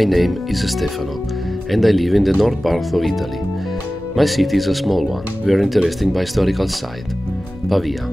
My name is Stefano and I live in the north part of Italy. My city is a small one, very interesting by historical side, Pavia.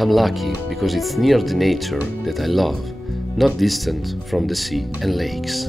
I'm lucky because it's near the nature that I love, not distant from the sea and lakes.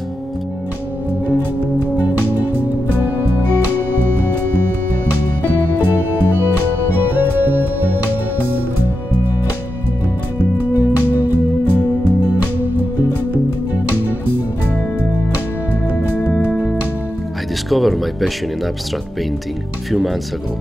Discovered my passion in abstract painting a few months ago.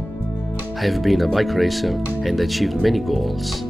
I have been a bike racer and achieved many goals.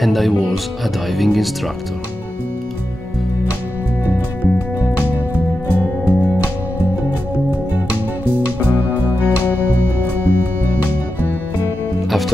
And I was a diving instructor.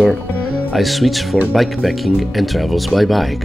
I switched for bikepacking and travels by bike.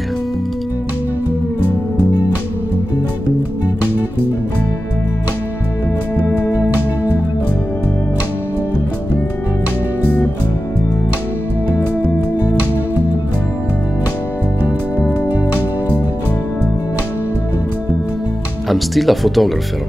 I'm still a photographer.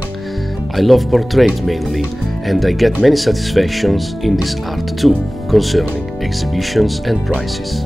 I love portraits mainly, and I get many satisfactions in this art too, concerning exhibitions and prizes.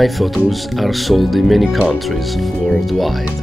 My photos are sold in many countries worldwide.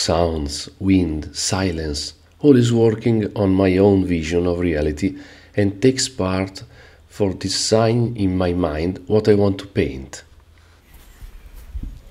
Sounds, wind, silence, all is working on my own vision of reality and takes part for design in my mind what I want to paint.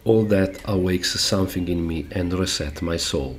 All that awakes something in me and reset my soul.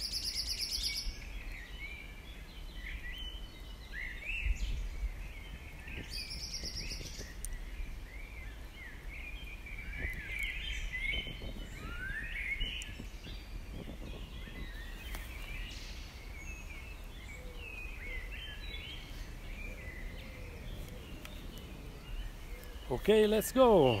Okay, let's go.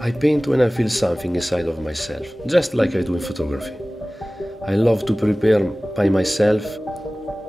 I paint when I feel something inside of myself, just like I do in photography. I love to prepare by myself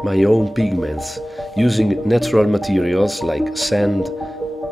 my own pigments using natural materials like sand,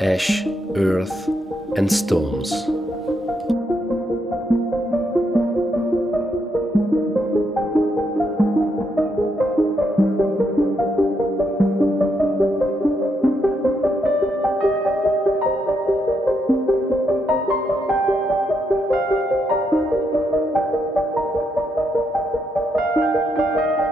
ash, earth, and stones.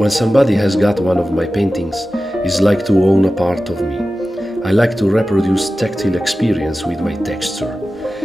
When somebody has got one of my paintings, it's like to own a part of me. I like to reproduce tactile experience with my texture,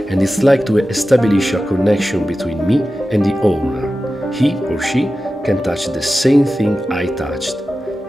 and it's like to establish a connection between me and the owner. He or she can touch the same thing I touched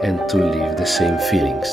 and to live the same feelings.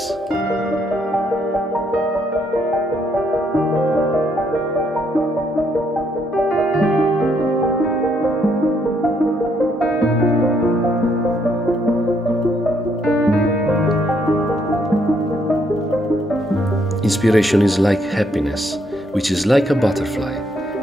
Inspiration is like happiness, which is like a butterfly.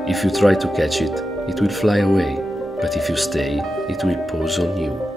If you try to catch it, it will fly away, but if you stay, it will pose on you.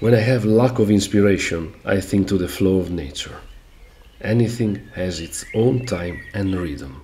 When I have lack of inspiration, I think to the flow of nature. Anything has its own time and rhythm.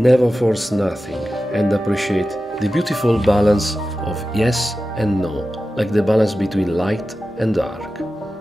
Never force nothing and appreciate the beautiful balance of yes and no, like the balance between light and dark.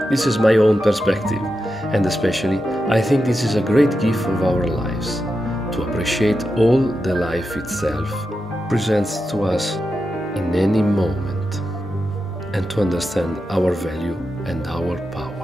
This is my own perspective, and especially I think this is a great gift of our lives to appreciate all the life itself presents to us in any moment and to understand our value and our power.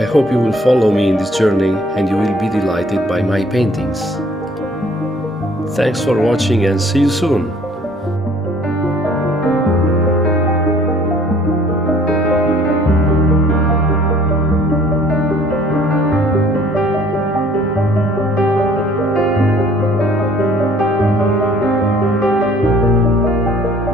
I hope you will follow me in this journey and you will be delighted by my paintings. Thanks for watching and see you soon!